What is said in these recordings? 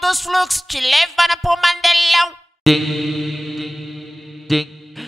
dos fluxos, te levando pro Mandelão.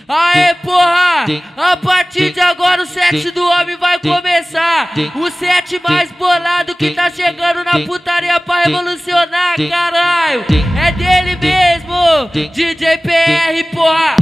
Aê, porra! A partir de agora o set do homem vai começar. O set mais bolado que tá chegando na putaria pra revolucionar, caralho. É dele mesmo, DJ PR, porra.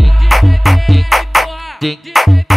DJ PR, porra.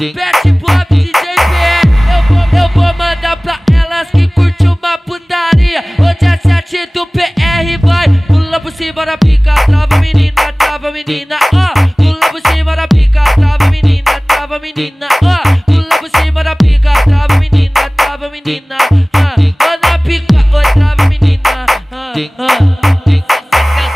Pet Pop, DJ PR. Eu vou, eu vou mandar pra elas que curte uma putaria. Hoje é sete do PR, vai. Pula por cima da pica, trava menina, trava menina, ó. Pula por cima da pica, trava menina, trava menina, ó. Pula por cima da pica, trava menina, trava menina, ah. Ó na pica, ó, trava menina, ah, ah.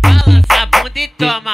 Balança a bunda e toma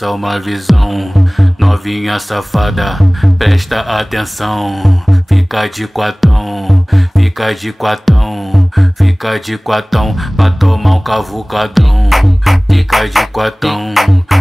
passar uma visão. Novinha safada, presta atenção. Fica de quatão, fica de quatão, fica de quatão pra tomar um cavucadão. Fica de quatão,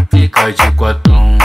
fica de quatão,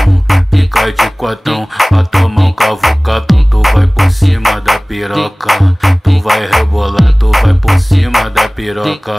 fica de quatão pra tomar um cavucadão. Tu vai por cima da piroca, tu vai rebolar, piroca,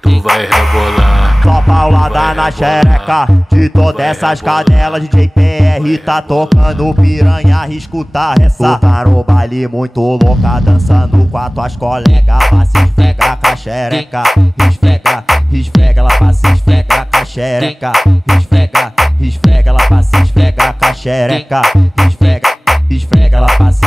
tu vai rebolar. Só paulada na xereca De todas essas cadelas DJ PR tá tocando piranha Escuta essa. Tá no baile muito louca Dançando com as tuas colegas Pra se esfregar com a xereca. Esfrega, esfrega ela pra se esfregar com a xereca. Esfrega, esfrega ela pra se esfregar com a xereca. Esfrega, esfrega ela pra se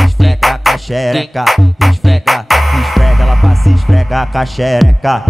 esfregar com a xereca. Esfrega, esfrega ela com a xereca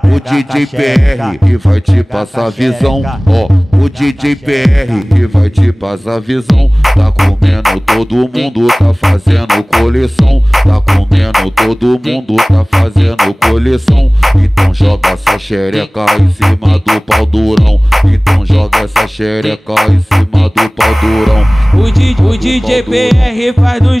O DJ PR e vai te passar visão, ó. O DJ PR e vai te passar visão. Tá comendo todo mundo, tá fazendo coleção. Tá comendo todo mundo, tá fazendo coleção. Então joga essa xereca em cima do pau durão. Então joga essa xereca em cima do pau durão. O DJ, o DJ PR faz do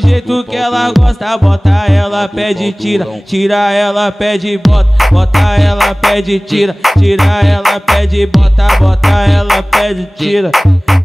jeito que ela gosta, bota ela, pede, tira, tira ela, pede, bota, bota ela, pede, tira, tira ela, pede, bota, bota ela, pede, tira,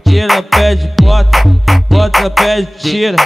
tira, pede, bota, bota, pede, tira,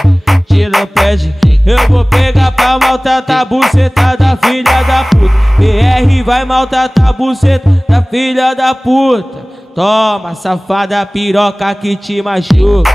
tira, pede. Eu vou pegar pra maltratar a buceta da filha da puta. PR vai maltratar a buceta da filha da puta. Toma, safada piroca que te machuca.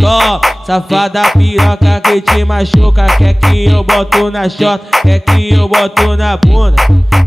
Toma, safada piroca que te machuca. Quer que eu boto na chota, quer que eu boto na bunda.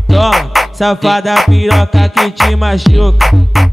Toma, safada piroca que te machuca.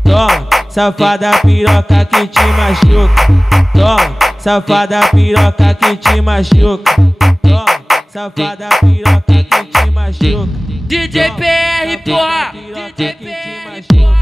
Toma, safada piroca que te machuca. Toma, safada piroca que te machuca. Toma, safada piroca que te machuca. DJ PR, porra! DJ PR, porra!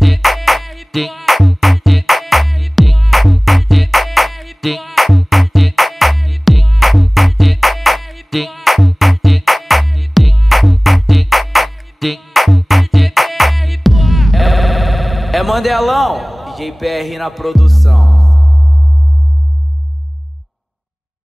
DJ PR, porra! Porra! É Mandelão, DJ PR na produção.